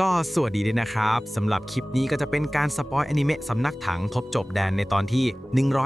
ก็สวัสดีด้วยนะครับสำหรับคลิปนี้ก็จะเป็นการสปอยอนิเมะสำนักถังทบจบแดนในตอนที่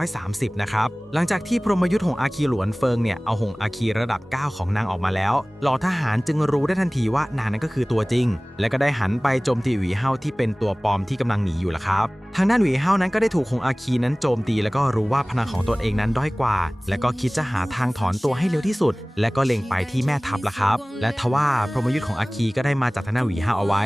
130 นะครับ หลังจากที่พรหมยุทธ์หงอาคีหลวนเฟิงเนี่ย เอาหงอาคีระดับ 9 ของนางออกมาแล้วเหล่อทหารจึงรู้ได้ทันทีว่านางนั้นก็คือตัวจริง และก็ได้หันไปโจมตีหวีเฮาที่เป็นตัวปลอมที่กำลังหนีอยู่ละครับ ทางด้านหวีเฮานั้นก็ได้ถูกหงอาคีนั้นโจมตี แล้วก็รู้ว่าพลังของตนเองนั้นด้อยกว่า และก็คิดจะหาทางถอนตัวให้เร็วที่สุด และก็เล็งไปที่แม่ทัพละครับ และทว่าพรหมยุทธ์ของอาคีก็ได้มาจากทางด้านหวีเฮาเอาไว้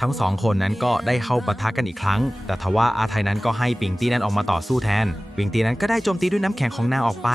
ทั้งสองคนนั้นก็ได้เข้าปะทะกันอีกครั้ง แต่ทว่าอาไทยนั้นก็ให้ปิงตี้นั้นออกมาต่อสู้แทน ปิงตี้นั้นก็ได้โจมตีด้วยน้ำแข็งของนางออกไป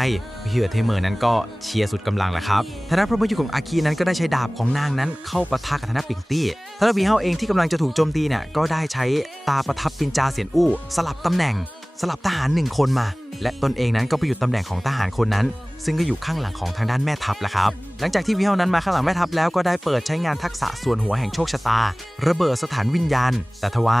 เฮียเทเมอร์นั้นก็เชียร์สุดกำลังแหละครับทางด้านพรหมยุทธ์ของอาคีนั้นก็ได้ใช้ดาบของนางนั้นเข้าปะทะกับทางด้านปิงตี้ทางด้านหวีเฮาเองที่กำลังจะถูกโจมตีเนี่ยก็ได้ใช้ตาประทับปินจาเสียนอู้ สลับตำแหน่ง สลับทหารหนึ่งคนมา และตนเองนั้นก็ไปอยู่ตำแหน่งของทหารคนนั้น ซึ่งก็อยู่ข้างหลังของทางด้านแม่ทัพแหละครับ หลังจากที่วิเฮานั้นมาข้างหลังแม่ทัพแล้วก็ได้เปิดใช้งานทักษะส่วนหัวแห่งโชคชะตา ระเบิดสถานวิญญาณ แต่ทว่า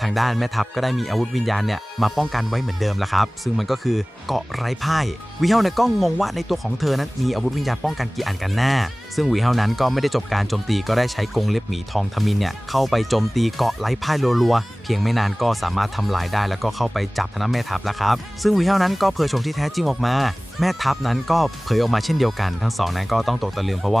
ทางด้านแม่ทัพก็ได้มีอาวุธวิญญาณเนี่ยมาป้องกันไว้เหมือนเดิมแหละครับ ซึ่งมันก็คือเกาะไร้พ่ายวิเฮาเนี่ยก็งงว่าในตัวของเธอนั้นมีอาวุธวิญญาณป้องกันกี่อันกันแน่ซึ่งวีเฮานั้นก็ไม่ได้จบการโจมตีก็ได้ใช้กงเล็บหมีทองทมินเนี่ยเข้าไปโจมตีเกาะไร้พ่ายรัวๆ เพียงไม่นานก็สามารถทำลายได้ แล้วก็เข้าไปจับทางด้านแม่ทัพแล้วครับ ซึ่งวีเฮานั้นก็เผยโฉมที่แท้จริงออกมา แม่ทัพนั้นก็เผยออกมาเช่นเดียวกัน ทั้งสองนั้นก็ต้องตกตะลึงเพราะว่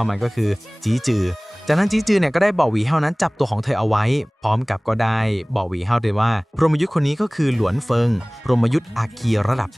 ามันก็คือจีจือ จากนั้นจีจือเนี่ยก็ได้บอกหวีเฮานั้นจับตัวของเธอเอาไว้ พร้อมกับก็ได้บอกวีเฮาด้วยว่าพรหมยุทธ์คนนี้ก็คือหลวนเฟิงพรหมยุทธ์อาคีระดับ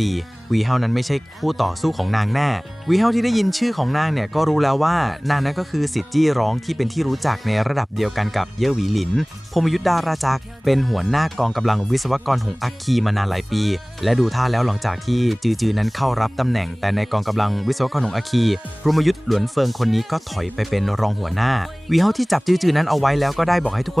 94 วีเฮานั้นไม่ใช่คู่ต่อสู้ของนางแน่ วีเฮาที่ได้ยินชื่อของนางเนี่ยก็รู้แล้วว่านางนั้นก็คือสิทธิ์จี้ร้องที่เป็นที่รู้จักในระดับเดียวกันกับเย่หวีหลิน พรหมยุทธ์ดาราจักเป็นหัวหน้ากองกำลังวิศวกรของอาคีมานานหลายปี และดูท่าแล้วหลังจากที่จือจือนั้นเข้ารับตำแหน่ง แต่ในกองกำลังวิศวกรของอาคีพรหมยุทธ์หลวนเฟิงคนนี้ก็ถอยไปเป็นรองหัวหน้า วีเฮาที่จับจือจือนั้นเอาไว้แล้วก็ได้บอกให้ทุกค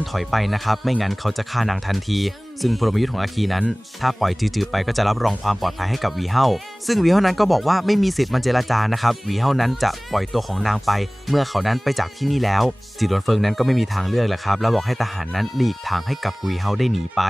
นถอยไปนะครับ ไม่งั้นเขาจะฆ่านางทันที ซึ่งพรมยุทธ์ของอาคีนั้น ถ้าปล่อยจือๆไปก็จะรับรองความปลอดภัยให้กับวีเฮาซึ่งวีเฮานั้นก็บอกว่าไม่มีสิทธิ์มันเจรจานะครับวีเฮานั้นจะปล่อยตัวของนางไป เมื่อเขานั้นไปจากที่นี่แล้วจิตรวนเฟิงนั้นก็ไม่มีทางเลือกแหละครับแล้วบอกให้ทหารนั้นหลีกทางให้กับวีเฮาได้หนีไป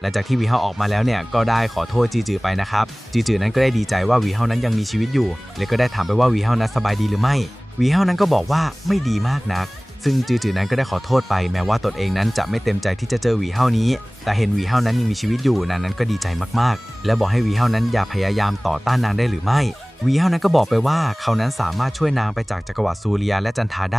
หลังจากที่วีเฮาออกมาแล้วเนี่ยก็ได้ขอโทษจีจือไปนะครับจีจือนั้นก็ได้ดีใจว่าวีเฮานั้นยังมีชีวิตอยู่ และก็ได้ถามไปว่าวีเฮานั้นสบายดีหรือไม่วีเฮานั้นก็บอกว่าไม่ดีมากนัก ซึ่งจือจือนั้นก็ได้ขอโทษไปแม้ว่าตนเองนั้นจะไม่เต็มใจที่จะเจอหวีเฮานี้ แต่เห็นหวีเฮานั้นยังมีชีวิตอยู่นางนั้นก็ดีใจมากๆ และบอกให้หวีเฮานั้นอย่าพยายามต่อต้านนางได้หรือไม่หวีเฮานั้นก็บอกไปว่าเขานั้นสามารถช่วยนางไปจากจักรวรรดิซูเรียและจันทาไ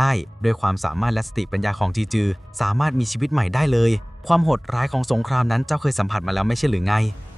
ด้ ด้วยความสามารถและสติปัญญาของจีจือ สามารถมีชีวิตใหม่ได้เลย ความโหดร้ายของสงครามนั้นเจ้าเคยสัมผัสมาแล้วไม่ใช่หรือไง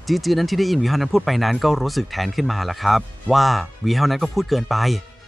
จีจือนั้นที่ได้ยินวีเฮานั้นพูดไปนั้นก็รู้สึกแทนขึ้นมาละครับ ว่าวีเฮานั้นก็พูดเกินไป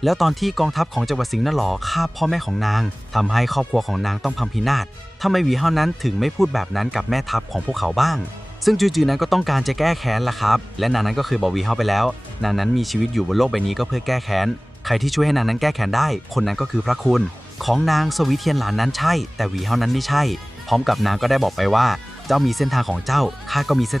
แล้วตอนที่กองทัพของจังหวัดสิงห์นหลอฆ่าพ่อแม่ของนางทำให้ครอบครัวของนางต้องพังพินาศทำไมวีเฮานั้นถึงไม่พูดแบบนั้นกับแม่ทัพของพวกเขาบ้าง ซึ่งจูจือนั้นก็ต้องการจะแก้แค้นล่ะครับ และนางนั้นก็เคยบอกวีเฮาไปแล้ว นางนั้นมีชีวิตอยู่บนโลกใบนี้ก็เพื่อแก้แค้น ใครที่ช่วยให้นางนั้นแก้แค้นได้ คนนั้นก็คือพระคุณ ของนางสวิเทียนหลานนั้นใช่ แต่วีเฮานั้นไม่ใช่ พร้อมกับนางก็ได้บอกไปว่า เจ้ามีเส้นทางของเจ้า ข้าก็มีเส้น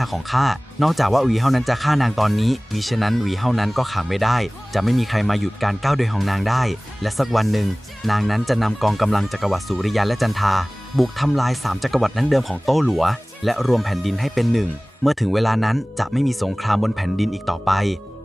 ทางของข้า นอกจากว่าหวีเฮานั้นจะฆ่านางตอนนี้มิฉะนั้นหวีเฮานั้นก็ขังไม่ได้ จะไม่มีใครมาหยุดการก้าวเดินของนางได้ และสักวันหนึ่ง นางนั้นจะนำกองกำลังจักรวรรดิสุริยันและจันทา บุกทำลาย3จักรวรรดินั้นเดิมของโต้หลัว และรวมแผ่นดินให้เป็นหนึ่ง เมื่อถึงเวลานั้นจะไม่มีสงครามบนแผ่นดินอีกต่อไป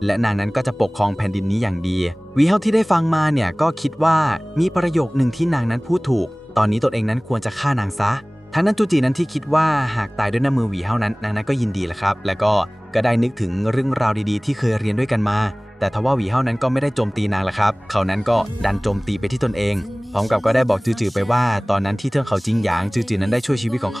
และนางนั้นก็จะปกครองแผ่นดินนี้อย่างดีวีเฮาที่ได้ฟังมาเนี่ยก็คิดว่ามีประโยคหนึ่งที่นางนั้นพูดถูก ตอนนี้ตนเองนั้นควรจะฆ่านางซะ ทางนั้นจูจีนั้นที่คิดว่าหากตายด้วยน้ำมือหวีเฮานั้นนางนั้นก็ยินดีแหละครับ แล้วก็ก็ได้นึกถึงเรื่องราวดีๆ ที่เคยเรียนด้วยกันมา แต่ทว่าหวีเฮานั้นก็ไม่ได้โจมตีนางแหละครับเขานั้นก็ดันโจมตีไปที่ตนเองพร้อมกับก็ได้บอกจือจือไปว่าตอนนั้นที่เทือกเขาจิงหยางจือจือนั้นได้ช่วยชีวิตของเข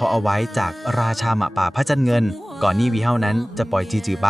าเอาไว้จากราชาหมาป่าพระจันทร์เงิน ก่อนนี้หวีเฮานั้นจะปล่อยจือจือไป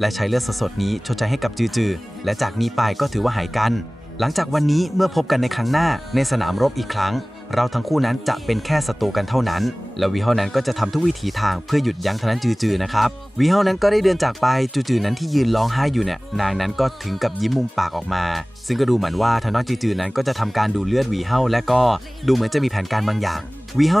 และใช้เลือดสดๆนี้ชดใช้ให้กับจือจือและจากนี้ไปก็ถือว่าหายกัน หลังจากวันนี้เมื่อพบกันในครั้งหน้าในสนามรบอีกครั้ง เราทั้งคู่นั้นจะเป็นแค่ศัตรูกันเท่านั้น แล้ววีเฮานั้นก็จะทำทุกวิถีทางเพื่อหยุดยั้งทานั้นจือๆนะครับวีเฮานั้นก็ได้เดินจากไปจือๆนั้นที่ยืนร้องไห้อยู่เนี่ยนางนั้นก็ถึงกับยิ้มมุมปากออกมา ซึ่งก็ดูเหมือนว่าทางด้นจือๆนั้นก็จะทำการดูเลือดวีเฮาและก็ดูเหมือนจะมีแผนการบางอย่างวีเฮา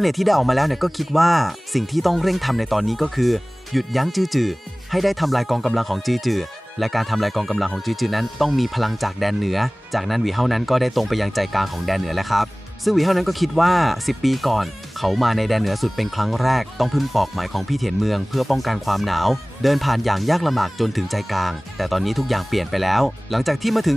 เนี่ยที่ได้ออกมาแล้วเนี่ยก็คิดว่าสิ่งที่ต้องเร่งทำในตอนนี้ก็คือ หยุดยั้งจือๆให้ได้ทำลายกองกำลังของจือและการทำลายกองกำลังของจือจือนั้นต้องมีพลังจากแดนเหนือ จากนั้นวีเฮานั้นก็ได้ตรงไปยังใจกลางของแดนเหนือแล้วครับ ซึ่งวีเฮานั้นก็คิดว่า 10 ปีก่อน เขามาในแดนเหนือสุดเป็นครั้งแรก ต้องพึ่งปอกหมายของพี่เถียนเมือง เพื่อป้องกันความหนาว เดินผ่านอย่างยากลำบากจนถึงใจกลาง แต่ตอนนี้ทุกอย่างเปลี่ยนไปแล้ว หลังจากที่มาถึง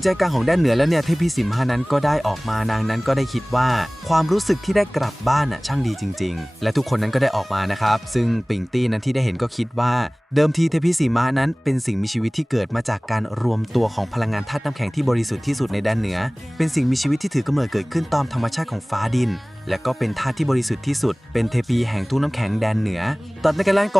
ใจกลางของแดนเหนือแล้วเนี่ยเทพีสิมหานั้นก็ได้ออกมานางนั้นก็ได้คิดว่า ความรู้สึกที่ได้กลับบ้านน่ะช่างดีจริง ๆ และทุกคนนั้นก็ได้ออกมานะครับซึ่งปิงตี้นั้นที่ได้เห็นก็คิดว่า เดิมทีเทพีสีม้านั้นเป็นสิ่งมีชีวิตที่เกิดมาจากการรวมตัวของพลังงานธาตุน้ำแข็งที่บริสุทธิ์ที่สุดในแดนเหนือ เป็นสิ่งมีชีวิตที่ถือกำเนิดเกิดขึ้นตามธรรมชาติของฟ้าดิน และก็เป็นธาตุที่บริสุทธิ์ที่สุด เป็นเทพีแห่งทุ่งน้ำแข็งแดนเหนือ ตัดในการล่าก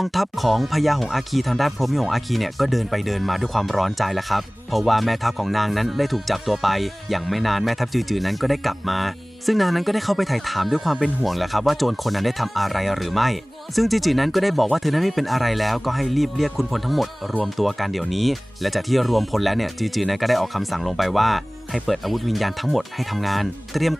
องทัพของพญาหงอาคีทางด้านพรหมวิหงอาคีเนี่ยก็เดินไปเดินมาด้วยความร้อนใจแล้วครับ เพราะว่าแม่ทัพของนางนั้นได้ถูกจับตัวไป อย่างไม่นานแม่ทัพจือๆนั้นก็ได้กลับมา ซึ่งนางนั้นก็ได้เข้าไปถ่ายถามด้วยความเป็นห่วงแหละครับว่าโจรคนนั้นได้ทำอะไรหรือไม่ ซึ่งจีจีนั้นก็ได้บอกว่าเธอนั้นไม่เป็นอะไรแล้วก็ให้รีบเรียกคุณพลทั้งหมดรวมตัวกันเดี๋ยวนี้ และจากที่รวมพลแล้วเนี่ยจีจีนั้นก็ได้ออกคำสั่งลงไปว่า ให้เปิดอาวุธวิญญาณทั้งหมดให้ทำงาน เตรียม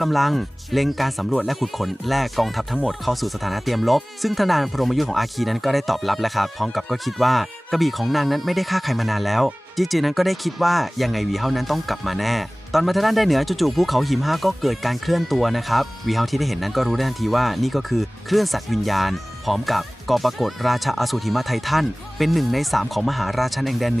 กำลัง เล็งการสำรวจและขุดขนแลกกองทัพทั้งหมดเข้าสู่สถานะเตรียมรบซึ่งทางด้านพรหมยุทธ์ของอาคีนั้นก็ได้ตอบรับแล้วครับพร้อมกับก็คิดว่ากระบี่ของนางนั้นไม่ได้ฆ่าใครมานานแล้วจีจีนั้นก็ได้คิดว่ายังไงวีเฮานั้นต้องกลับมาแน่ ตอนมาทางด้านได้เหนือจู่ๆภูเขาหิมะก็เกิดการเคลื่อนตัวนะครับวีเฮาที่ได้เห็นนั้นก็รู้ได้ทันทีว่านี่ก็คือเคลื่อนสัตว์วิญญาณ พร้อมกับกอปรากฏราชาอสูรหิมะไททันเป็นหนึ่งในสามของมหาราชันแห่งแดนเห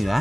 นือ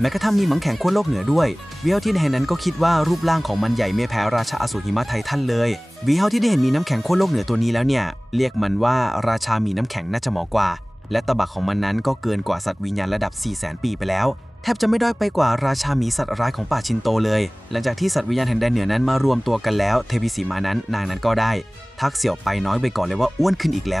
แม้กระทั่งมีหมังแข่งขั้วโลกเหนือด้วยวีเฮาที่ได้เห็นนั้นก็คิดว่ารูปร่างของมันใหญ่ไม่แพ้ราชาอสูรหิมะไททันเลยวีเฮาที่ได้เห็นมีน้ำแข็งขั้วโลกเหนือตัวนี้แล้วเนี่ยเรียกมันว่าราชามีน้ำแข็งน่าจะเหมาะกว่า และตะบักของมันนั้นก็เกินกว่าสัตว์วิญญาณระดับ 4 0 0 0 0 0 ปีไปแล้ว แทบจะไม่ด้อยไปกว่าราชาหมีสัตว์ร้ายของป่าชินโตเลย หลังจากที่สัตว์วิญญาณแห่งแดนเหนือนั้นมารวมตัวกันแล้ว เทพีสีมานั้นนางนั้นก็ได้ ทักเสี่ยวไปน้อยไปก่อนเลยว่าอ้วนขึ้นอีกแล้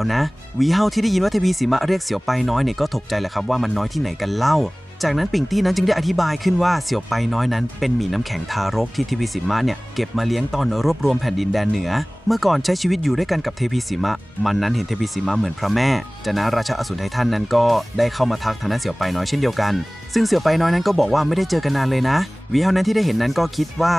วนะวีเฮาที่ได้ยินว่าเทพีสีมาเรียกเสี่ยวไปน้อยเนี่ยก็ตกใจแหละครับว่ามันน้อยที่ไหนกันเล่า จากนั้นปิ่งตี้นั้นจึงได้อธิบายขึ้นว่าเสี่ยวไปน้อยนั้น เป็นหมีน้ำแข็งทารกที่เทพีสีมะเนี่ยเก็บมาเลี้ยงตอนรวบรวมแผ่นดินแดนเหนือ เมื่อก่อนใช้ชีวิตอยู่ด้วยกันกับเทพีสีมะ มันนั้นเห็นเทพีสีมะเหมือนพระแม่จากนั้นราชาอสูรไททันนั้นก็ได้เข้ามาทักทางด้นเสี่ยวไปน้อยเช่นเดียวกัน ซึ่งเสี่ยวไปน้อยนั้นก็บอกว่าไม่ได้เจอกันนานเลยนะวีเฮานั้นที่ได้เห็นนั้นก็คิดว่า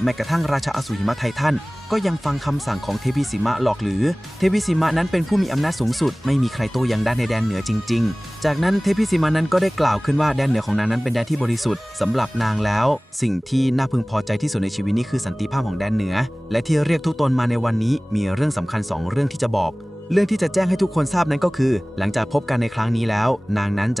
แม้กระทั่งราชาอสูรหิมะไททัน ก็ยังฟังคำสั่งของเทพีสิมะหลอกหรือ เทพีสิมะนั้นเป็นผู้มีอำนาจสูงสุด ไม่มีใครโต้ยังได้ในแดนเหนือจริง ๆ จากนั้นเทพีสิมะนั้นก็ได้กล่าวขึ้นว่าแดนเหนือของนางนั้นเป็นแดนที่บริสุทธิ์สำหรับนางแล้ว สิ่งที่น่าพึงพอใจที่สุดในชีวิตนี้คือสันติภาพของแดนเหนือ และที่เรียกทุกตนมาในวันนี้มีเรื่องสำคัญสองเรื่องที่จะบอก เรื่องที่จะแจ้งให้ทุกคนทราบนั้นก็คือ หลังจากพบกันในครั้งนี้แล้ว นางนั้นจ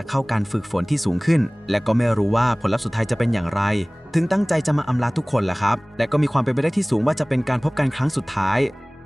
ะเข้าการฝึกฝนที่สูงขึ้น และก็ไม่รู้ว่าผลลัพธ์สุดท้ายจะเป็นอย่างไร ถึงตั้งใจจะมาอำลาทุกคนแหละครับ และก็มีความเป็นไปได้ที่สูงว่าจะเป็นการพบกันครั้งสุดท้าย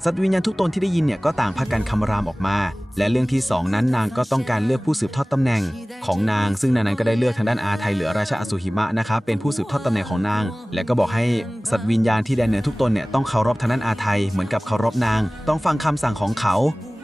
สัตว์วิญญาณทุกตนที่ได้ยินเนี่ยก็ต่างพากันคำรามออกมา และเรื่องที่สองนั้นนางก็ต้องการเลือกผู้สืบทอดตำแหน่ง ของนาง ซึ่งนางนั้นก็ได้เลือกทางด้านอาไทยเหลือราชาอสูรหิมะนะครับเป็นผู้สืบทอดตำแหน่งของนาง และก็บอกให้สัตว์วิญญาณที่แดนเหนือทุกตนเนี่ยต้องเคารพทางด้านอาไทยเหมือนกับเคารพนาง ต้องฟังคำสั่งของเขา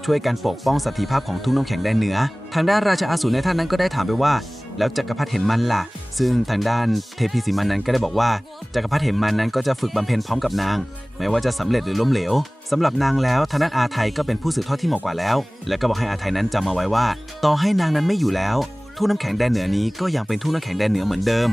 ช่วยกันปกป้องสันติภาพของทุ่งน้ำแข็งแดนเหนือ ทางด้านราชาอสูรในท่านนั้นก็ได้ถามไปว่า แล้วจักรพรรดิเห็นมันล่ะ ซึ่งทางด้านเทพีสีมันนั้นก็ได้บอกว่าจักรพรรดิเห็นมันนั้นก็จะฝึกบำเพ็ญพร้อมกับนาง ไม่ว่าจะสำเร็จหรือล้มเหลวสำหรับนางแล้วทางด้านอาไทยก็เป็นผู้สืบทอดที่เหมาะกว่าแล้ว และก็บอกให้อาไทยนั้นจำมาไว้ว่า ต่อให้นางนั้นไม่อยู่แล้วทุ่งน้ำแข็งแดนเหนือนี้ก็ยังเป็นทุ่งน้ำแข็งแดนเหนือเหมือนเดิม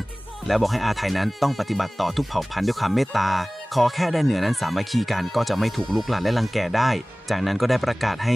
และบอกให้อาไทยนั้นต้องปฏิบัติต่อทุกเผ่าพันธุ์ด้วยความเมตตา ขอแค่ได้เหนือนั้นสามัคคีกันก็จะไม่ถูกลุกหลานและรังแกได้ จากนั้นก็ได้ประกาศให้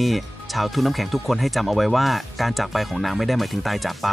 ชาวทุ่นน้ำแข็งทุกคนให้จำเอาไว้ว่า การจากไปของนางไม่ได้หมายถึงตายจากไป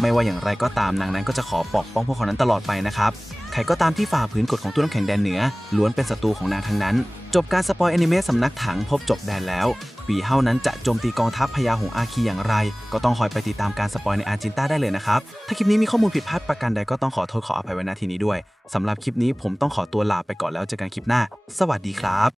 ไม่ว่าอย่างไรก็ตามนางนั้นก็จะขอปกป้องพวกเขานั้นตลอดไปนะครับใครก็ตามที่ฝ่าฝืนกฎของตู้น้ำแข็งแดนเหนือ ล้วนเป็นศัตรูของนางทั้งนั้น จบการสปอยอนิเมะสำนักถังพบจบแดนแล้วปีเฮานั้นจะโจมตีกองทัพพญาหงอาคีอย่างไร ก็ต้องคอยไปติดตามการสปอยในอาจินต้าได้เลยนะครับ ถ้าคลิปนี้มีข้อมูลผิดพลาดประการใดก็ต้องขอโทษขออภัยไว้ณที่นี้ด้วยสำหรับคลิปนี้ผมต้องขอตัวลาไปก่อนแล้วเจอกันคลิปหน้า สวัสดีครับ